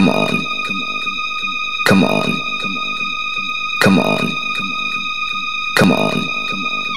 Come on. Come on. Come on. Come on. Come on. Come on.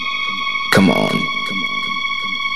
Come on.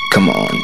Come on.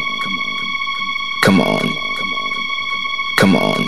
Come on. Come on.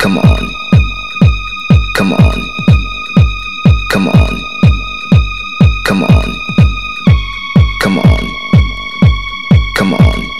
Come on. Come on. Come on. Come on. come on come on come on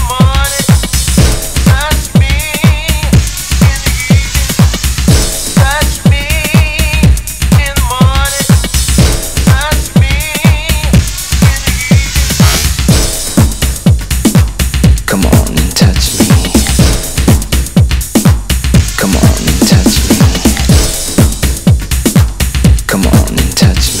Come on and touch me.